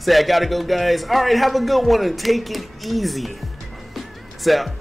Say, I gotta go, guys. All right, have a good one and take it easy. So,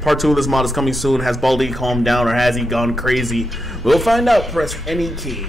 part two of this mod is coming soon. Has Baldi calmed down or has he gone crazy? We'll find out. Press any key.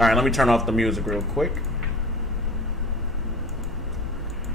All right, let me turn off the music real quick.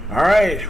All right,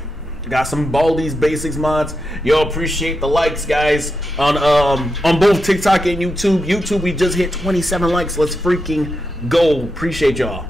got some Baldi's Basics mods. Yo, appreciate the likes, guys, on um on both TikTok and YouTube. YouTube, we just hit 27 likes. Let's freaking go. Appreciate y'all.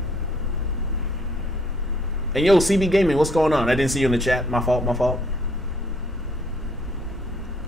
And yo, CB Gaming, what's going on? I didn't see you in the chat. My fault. My fault.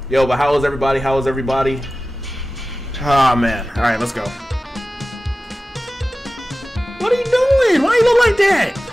Yo, but how is everybody? How is everybody? Ah, oh, man. All right, let's go. What are you doing? Why you look like that?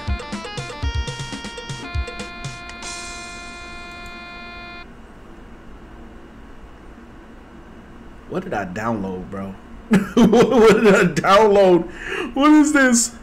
What did I download, bro? what did I download? What is this?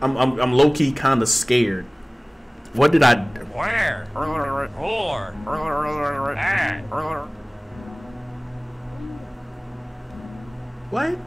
I'm I'm, I'm low key kind of scared. What did I? Where? Or? What?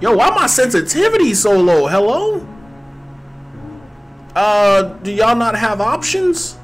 Yo, why my sensitivity so low? Hello? Uh, do y'all not have options?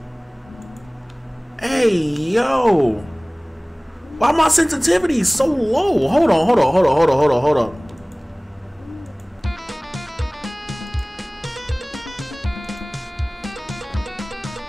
Hey, yo. Why my sensitivity so low? Hold on, hold on, hold on, hold on, hold on, hold on.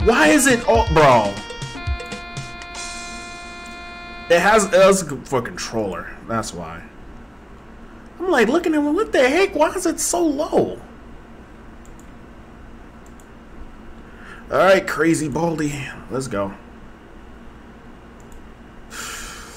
Why is it all, bro? It has us for controller. That's why. I'm like looking at him. What the heck? Why is it so low? All right, crazy Baldi, Let's go.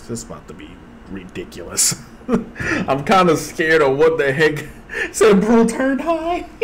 This is about to be ridiculous. I'm kind of scared of what the heck. Said bro turned high.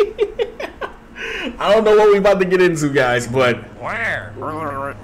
I don't know what we about to get into, guys, but where? Or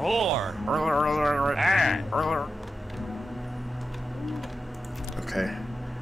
Okay.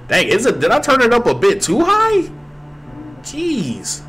Dang, is it? Did I turn it up a bit too high? Jeez.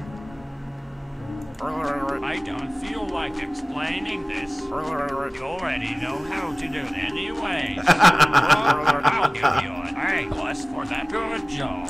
I don't feel like explaining this. You already know how to do it anyway. I'll give you an A plus for that good job.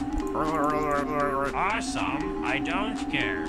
Awesome. I don't care.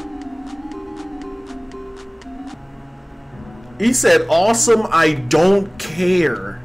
He said, awesome, I don't care.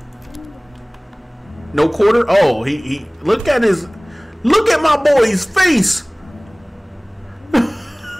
No quarter? Oh, he, he look at his look at my boy's face.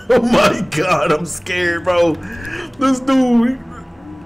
oh my god, I'm scared, bro. This dude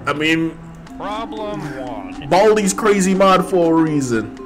I mean Problem one. Baldi's crazy mod for a reason.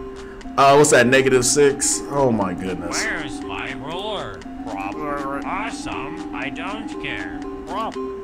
Uh what's that, negative six? Oh my goodness. Where's my ruler? Problem awesome, I don't care. Problem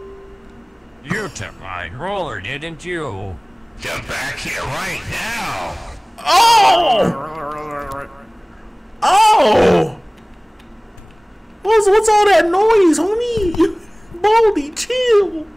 you took my ruler, didn't you? Get back here right now! Oh! Oh! What's, what's all that noise, homie? Baldi, chill.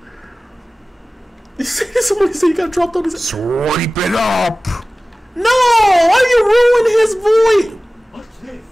Somebody said he got dropped on his... Sweep it up! No! Why you ruin his voice? What's this?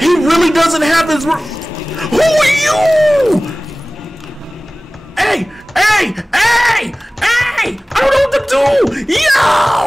He really doesn't have his. Who are you? Hey, hey, hey, I don't know what to do. Yo!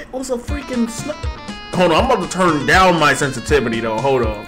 It was a freaking. Snow Hold on, I'm about to turn down my sensitivity though. Hold on.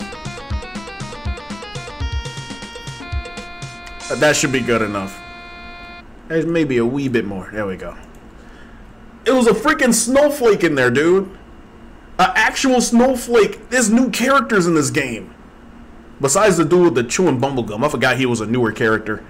Uh, that should be good enough. There's maybe a wee bit more. There we go. It was a freaking snowflake in there, dude. An actual snowflake. There's new characters in this game. Besides the dude with the chewing bumblegum. I forgot he was a newer character.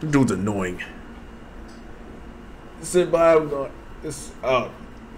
The dude's annoying. Sit by this uh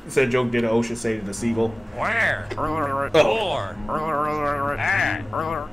said joke did OSHA say to the seagull. Where? Oh. Or ah.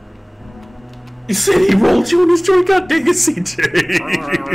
He said he rolled you in his joint. God dang it, CJ.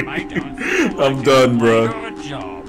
I don't feel I'm done, doing bro. good job.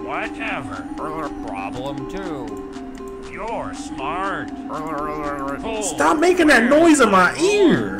Whatever. Problem two. You're smart. Stop making that noise in my ear.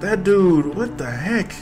That dude, what the heck?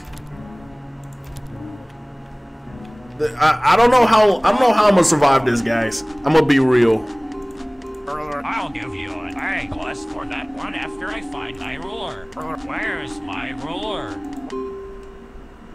I, I don't know how I don't know how I'm gonna survive this, guys. I'm gonna be real. I'll give you an A plus for that one after I find my ruler. Where's my ruler?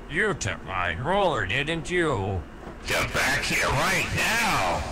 You took my ruler, didn't you? Get back here right now.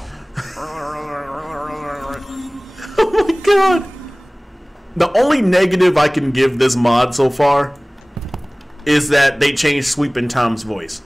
Oh my god. The only negative I can give this mod so far is that they changed Sweepin' Tom's voice.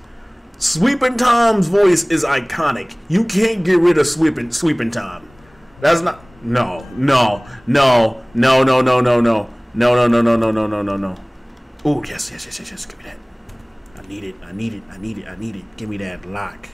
Sweepin' Tom's voice is iconic. You can't get rid of Sweepin' Sweepin' Tom. That's not no, no, no, no, no, no, no, no. No, no, no, no, no, no, no, no, no. Oh, yes, yes, yes, yes, yes. Give me that. I need it. I need it. I need it. I need it. Give me that lock.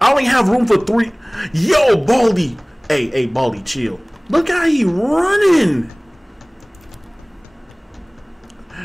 I only have room for three. Yo, Baldi. Hey, hey, Baldi, chill. Look how he running.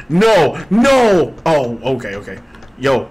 No, no. Oh, okay, okay. Yo,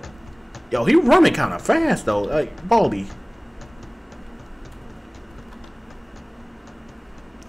yo, he running kind of fast though. Like Baldi.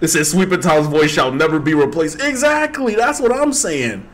It says Sweepin' Tom's voice shall never be replaced. Exactly. That's what I'm saying.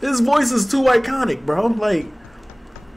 His voice is too iconic, bro. Like,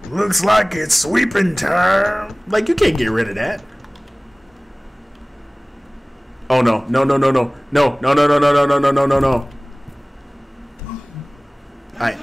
looks like it's sweeping time. Like, you can't get rid of that. Oh no, no, no, no, no, no, no, no, no, no, no, no, no, no, no, no. I,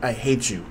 I hate you.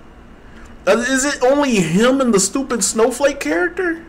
Uh, is it only him and the stupid snowflake character?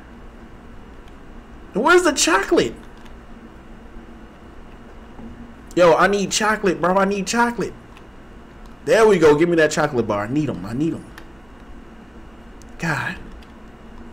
Where's the chocolate? Yo, I need chocolate, bro. I need chocolate. There we go. Give me that chocolate bar. I need them. I need them. God.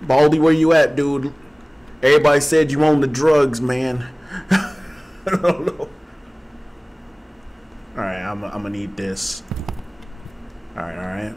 Baldi, where you at, dude? Everybody said you own the drugs, man. I don't know. Alright, I'm, I'm gonna need this. Alright, alright.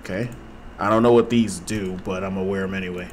Okay. I don't know what these do, but I'm gonna wear them anyway.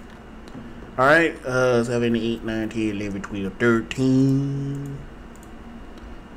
Alright, uh, 7, 8, 9, 10, 11, 12, 13.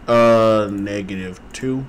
Uh, negative 2.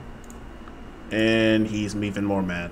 And he's even more mad.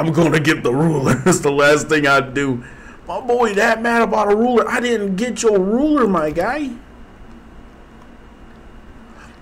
I'm gonna get the ruler. That's the last thing I'd do. My boy that mad about a ruler. I didn't get your ruler, my guy.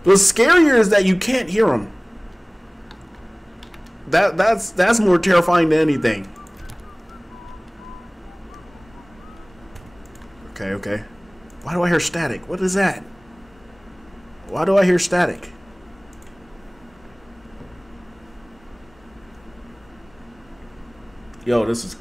What's scarier is that you can't hear him. That that's that's more terrifying than anything. Okay, okay. Why do I hear static? What is that? Why do I hear static? Yo, this is.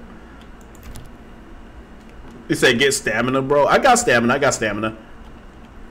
you say get stamina, bro. I got stamina. I got stamina.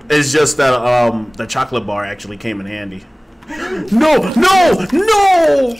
It's just that um the chocolate bar actually came in handy. No, no, no!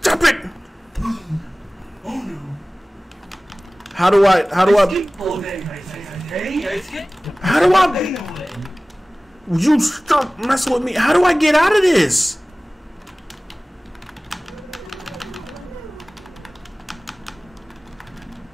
Stop it! How do I? How do I? How do I? You stop messing with me. How do I get out of this?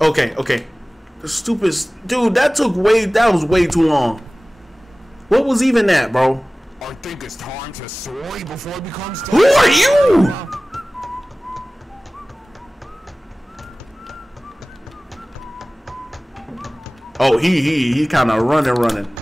Okay, okay. The stupid dude. That took way. That was way too long. What was even that, bro? I think it's time to soy before it becomes Who are you? Oh, he he he kind of running, running.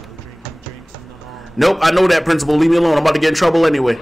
Nope, I know that principal. Leave me alone. I'm about to get in trouble anyway.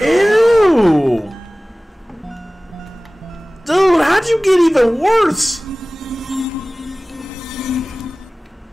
Ew! Dude, how'd you get even worse?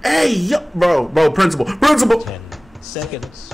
Hey, yo, bro, bro, principal, principal, Ten seconds.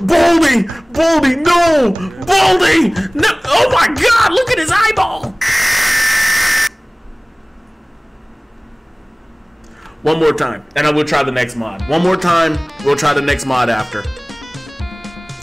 Baldi, Baldi, no, Baldi, no, oh my God, look at his eyeball. One more time, and I will try the next mod. One more time, we'll try the next mod after.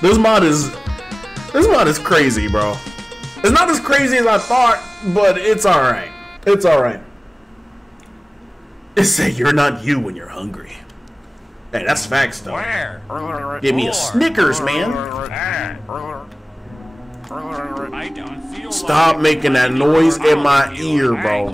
This mod is, this mod is crazy, bro. It's not as crazy as I thought, but it's all right. It's all right. It say you're not you when you're hungry. Hey, that's facts though. Give me a Snickers, man. I don't feel Stop making that noise in my ear, bro.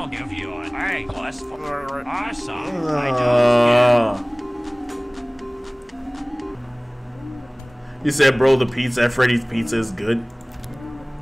I'll give you an A plus for awesome. I don't Uh, you said, bro, the pizza at Freddy's Pizza is good.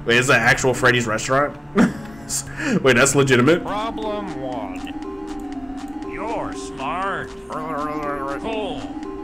Wait, is that actual Freddy's restaurant? Wait, that's legitimate. Problem one. You're smart. Cool.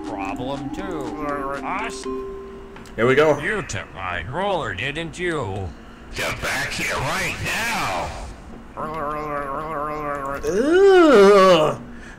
Problem two. Us. Here we go. You took my roller, didn't you? Get back here right now.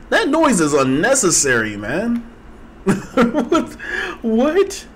That noise is unnecessary, man. what? What?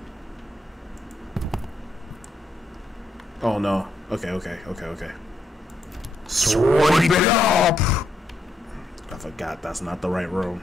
Oh no. Okay, okay, okay, okay. Swipe it up. I forgot that's not the right room.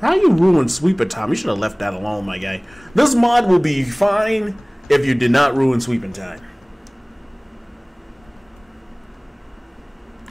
How you ruin sweeper time? You should have left that alone, my guy. This mod will be fine if you did not ruin sweeping time.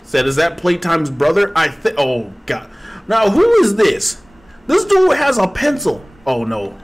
Said, is that Playtime's brother? I think. Oh god. Now who is this? This dude has a pencil. Oh no.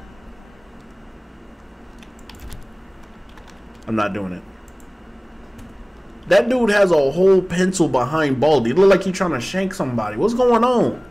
I'm not doing it. That dude has a whole pencil behind Baldi. It look like he's trying to shank somebody. What's going on?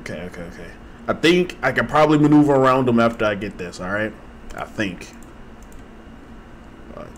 Okay, okay, okay. I think I can probably maneuver around him after I get this, alright? I think.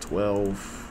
Uh, 12.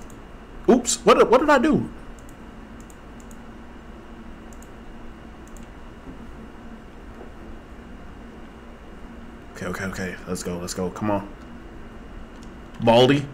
Oops, what what did I do? Okay, okay, okay. Let's go, let's go. Come on. Baldi.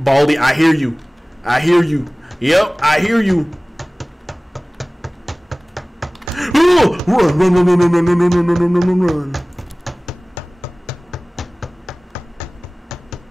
Baldi, I hear you. I hear you. Yep, I hear you. Oh, run, run, run, run, run, run, run, run, run, run, run, run, run.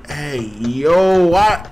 Hey, yo, what?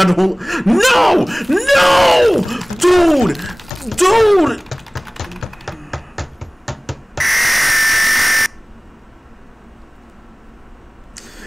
I don't. No! No! Dude! Dude!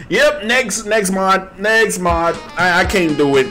Yep, next next mod. Next mod. I, I can't do it.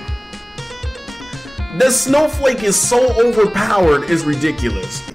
The snowflake is so overpowered it's ridiculous.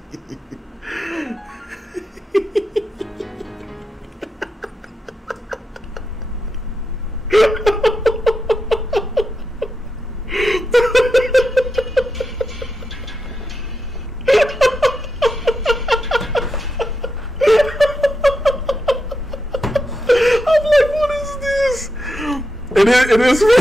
It is. It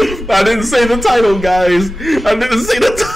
is. I didn't say the title, guys. I didn't say the title.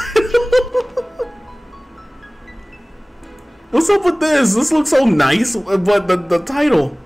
What's up with this? This looks so nice, but the the title.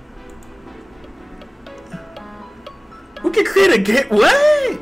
We can create a game. What?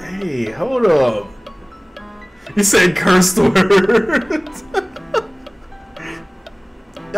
Hey, hold up. You said cursed words.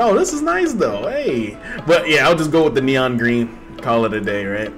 Yo, this is nice though. Hey, but yeah, I'll just go with the neon green. Call it a day, right?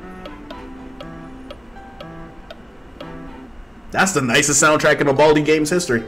That's the nicest soundtrack in a Baldi game's history.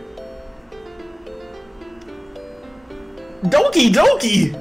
Doki Doki!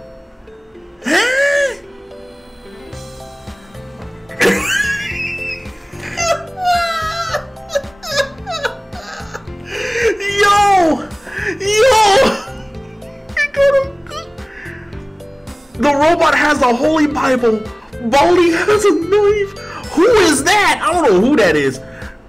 A holy Bible. Baldi has a knife. Who is that? I don't know who that is.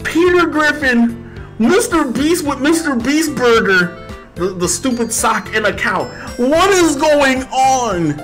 Peter Griffin, Mr. Beast with Mr. Beast Burger, the, the stupid sock and a cow. What is going on?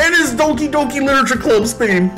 And it's Doki Doki Literature Club's theme.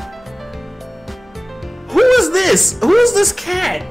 Who is this? Who is this cat?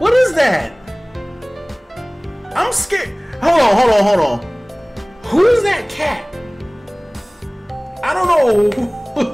What is that? I'm scared. Hold on, hold on, hold on. Who is that cat? I don't know.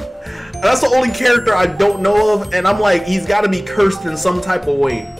That's the only character I don't know of, and I'm like, he's got to be cursed in some type of way.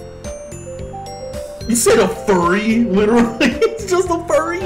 You said a furry, literally? it's just a furry?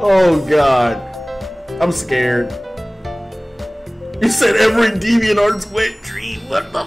Oh god, I'm scared. You said every DeviantArt's wet dream. What the?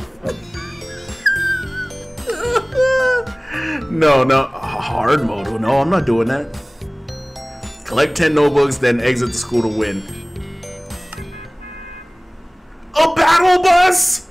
No, no, hard mode. No, I'm not doing that. Collect 10 notebooks, then exit the school to win. Yes,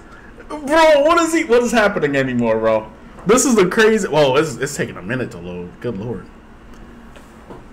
bro. What is he? What is happening anymore, bro? This is the crazy. Well, it's, it's taking a minute to load. Good lord.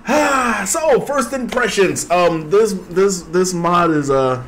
Ah, so first impressions. Um, this this this mod is uh,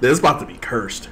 this about to be cursed.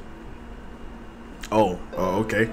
Oh, oh okay.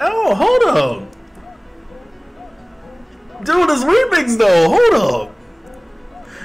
Oh, hold up. Dude, this remix though. Hold up.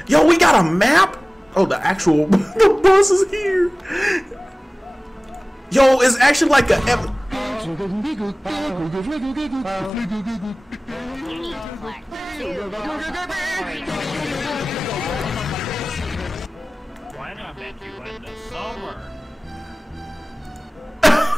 Yo, we got a map? Oh, the actual the bus is here. Yo, it's actually like a?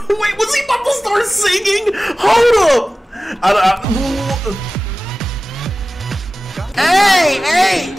Wait, was he about to start singing? Hold up. I, I, hey, hey.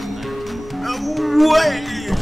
Wait.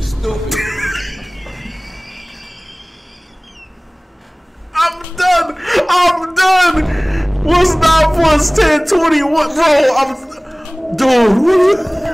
Stupid. I'm done. I'm done. What's 9 plus 10, 21? Bro, I'm. Dude. what-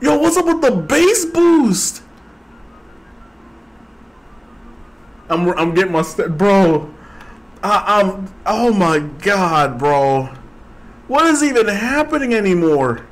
Yo, what's up with the bass boost? I'm, I'm getting my step. Bro. I, I'm. Oh my god, bro. What is even happening anymore?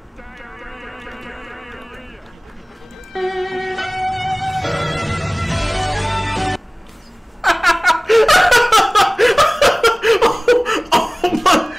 Oh my!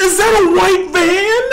Is that a white van?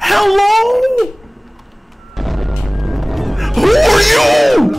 Hello? Who are you?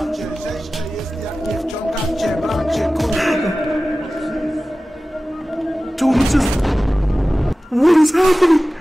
Is happening?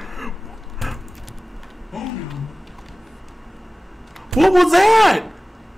What was that?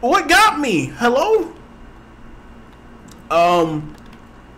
What got me? Hello? Um,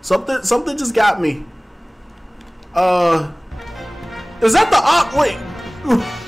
something, something just got me. Uh, is that the op? Wait.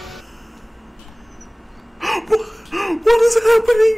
What, is happening?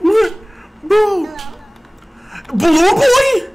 What, bro? Blue boy?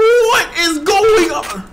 What is going on?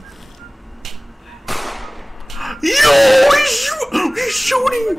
Yo, he's, shoo- he's shooting!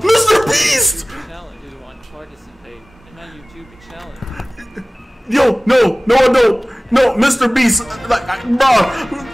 Mr. Beast! challenge. Do you want to participate in my YouTube challenge? Yo, no, no, no, no, Mr. Beast, like, bro,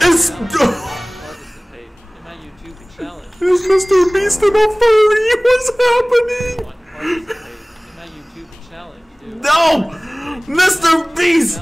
it's, Participate in my YouTube challenge. it's Mr. Beast in a furry, what's happening? Want to participate in my YouTube challenge? Do you want No, Mr. Beast?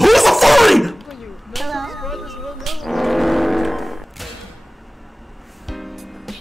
Who's?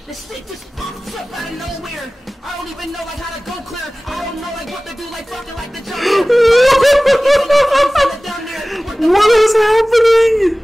This shit just pops up out of nowhere. I don't even know like how to go clear. I don't know like what to do, like fucking like the there. What is happening?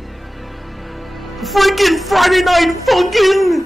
Freaking Friday Night Funkin'!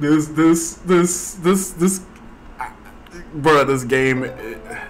This, this, this, this, this, bruh, this game. eh,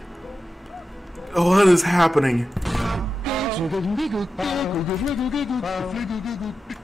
What is happening?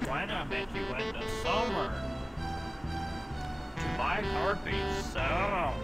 Why not met you in the summer? My heartbeat sound.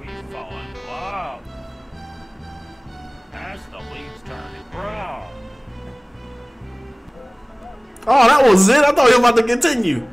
We fall in love. As the leaves turn brown. Oh, that was it? I thought you were about to continue.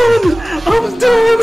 Done. I'm done.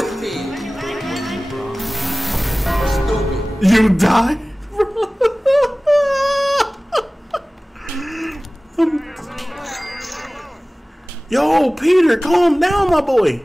You died. Yo, Peter, calm down, my boy.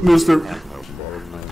Mr.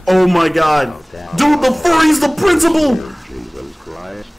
Oh my god. Dude, the furry's the principal!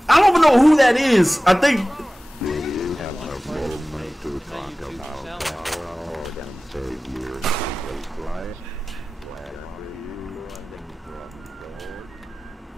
I don't even know who that is. I think.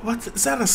What? Is that a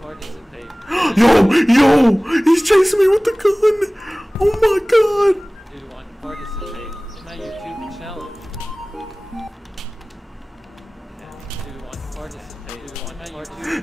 participate? Yo, yo! He's chasing me with the gun! Oh my god!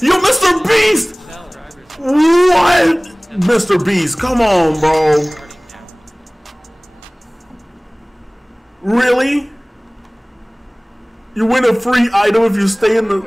Yo, Mr. Beast! What? Mr. Beast, come on, bro. Really? You win a free item if you stay in the.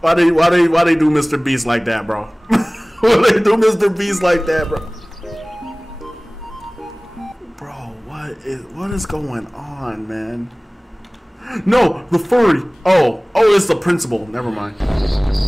Why they why they why they do Mr. Beast like that, bro? why they do Mr. Beast like that? Bro, what is going on, man? No, the furry. Oh, oh, it's the principal. Never mind.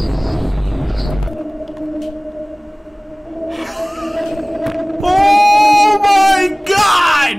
Oh my god!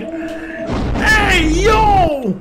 Hey, yo!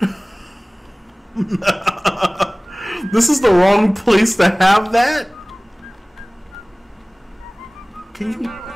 this is the wrong place to have that? Can you?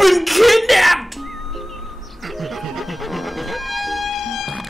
Been kidnapped!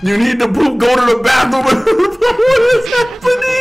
You need to poop, go to the bathroom. what is happening?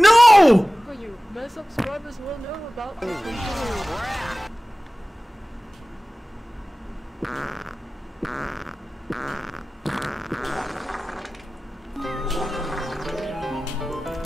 No.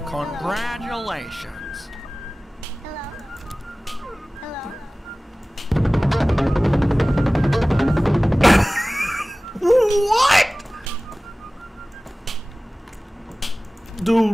Congratulations.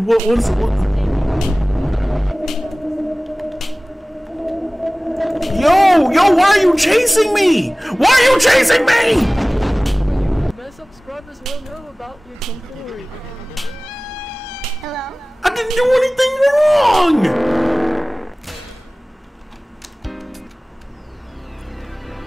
Dude, what what's what? Yo, yo, why are you chasing me? Why are you chasing me? My subscribers will know about your tomfoolery. I didn't do anything wrong.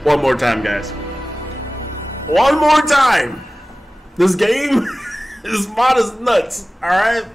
One more time, guys. One more time. This game, this mod is nuts. All right,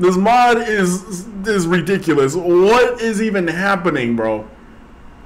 this mod is is ridiculous. What is even happening, bro?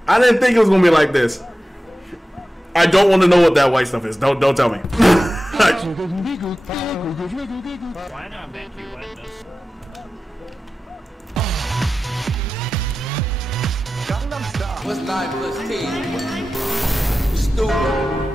I didn't think it was gonna be like this. I don't want to know what that white stuff is. Don't don't tell me. Why not make you win this? What's 9 plus 10? Stupid.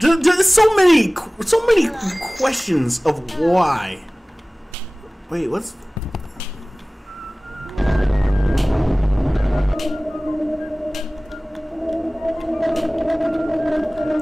There's so many, so many questions of why. Wait, what's?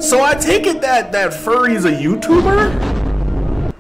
So I take it that that furry's a YouTuber.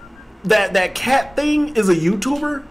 That that cat thing is a YouTuber.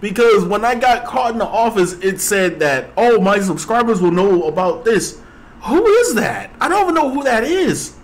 Because when I got caught in the office, it said that oh my subscribers will know about this. Who is that? I don't even know who that is.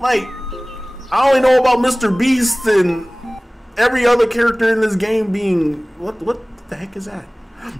Like, I only know about Mr. Beast and every other character in this game being what? What the heck is that?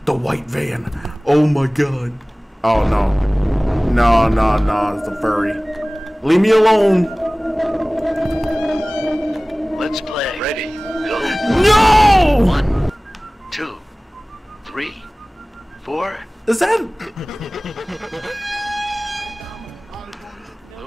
The white van. Oh my god. Oh no, no, no, no! It's the furry. Leave me alone. Let's play. Ready. Go. No! One, two, three, four. Is that?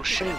No shit. Two,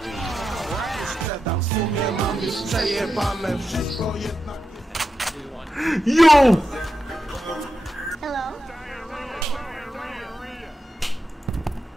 one. Yo!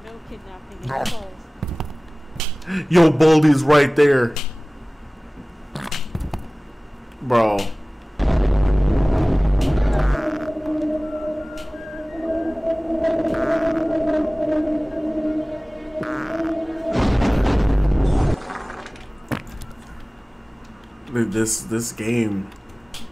No kidnapping and. Yo, Baldi's right there. Bro. Dude, This this game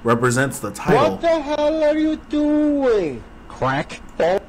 represents the title. What the hell are you doing? Quack.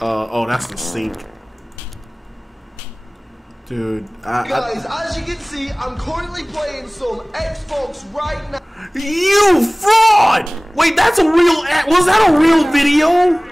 Uh oh, that's the sink. Dude, I, I, Guys, as you can see, I'm currently playing some Xbox right now. you fraud! Wait, that's a real. a- Was that a real video?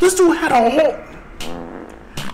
This dude had a whole.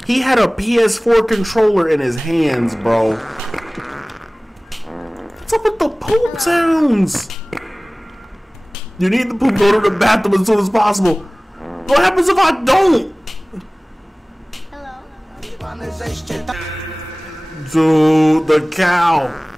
He had a PS4 controller in his hands, bro. What's up with the poop sounds? You need to poop. Go to the bathroom as soon as possible. What happens if I don't? Hello. Dude, the cow.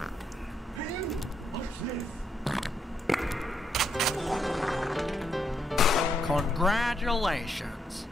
Congratulations.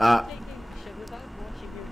Uh, Shit, without watching your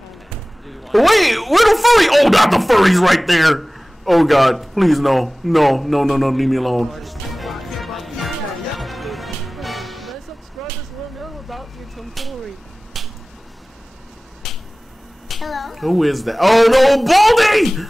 Do you want wait, where the furry? Oh, not the furry's right there. Oh God, please no, no, no, no, no, leave me alone. My subscribers will know about your tomfoolery. Hello? Who is that? Oh no, Baldi!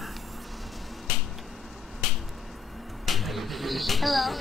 Hello?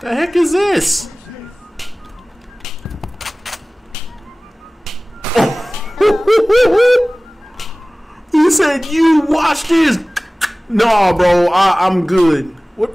The heck is this? he said, "You watch this." No, bro, I, I'm good. What?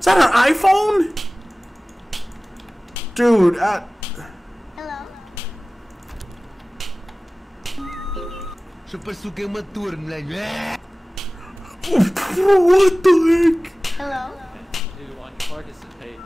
Is that an iPhone? Dude, I, Hello? Supaya suka matur Melayu. what the heck? Hello? do you want to participate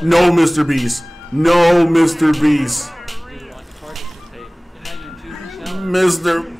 No, Mr. Beast. No, Mr. Beast. Do you want to participate in my YouTube channel? Mr.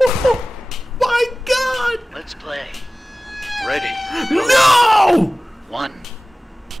Oh my God! Let's play. Ready. No! One.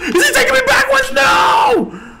Is he taking me backwards? No!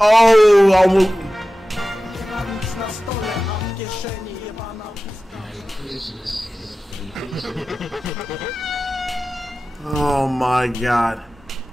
Oh, almost. Oh my god.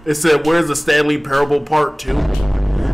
It said, where's the Stanley Parable Part 2?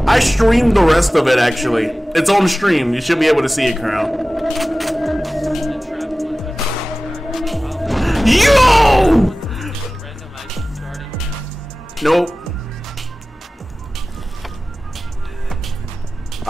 I streamed the rest of it actually. It's on stream. You should be able to see it, Crown. Yo! Nope.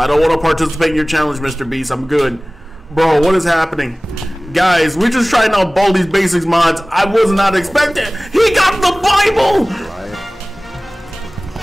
I don't want to participate in your challenge, Mr. Beast. I'm good. Bro, what is happening? Guys, we're just trying out Baldi's Basics mods. I was not expecting. He got the Bible!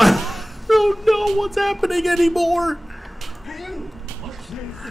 Oh, don't know what's happening anymore.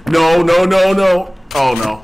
No, no, no, no. Oh, no.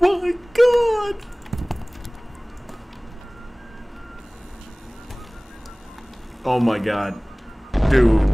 My God. Oh my god. Dude.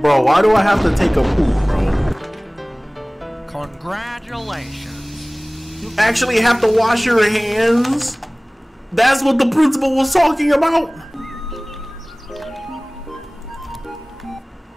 Bro, why do I have to take a poop, bro? Congratulations. You actually have to wash your hands? That's what the principal was talking about?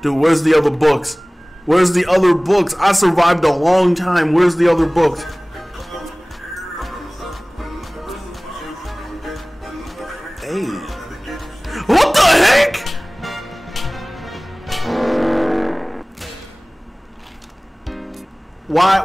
Dude, where's the other books? Where's the other books? I survived a long time. Where's the other books?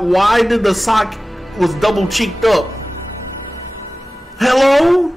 Why did the sock was double cheeked up? Hello?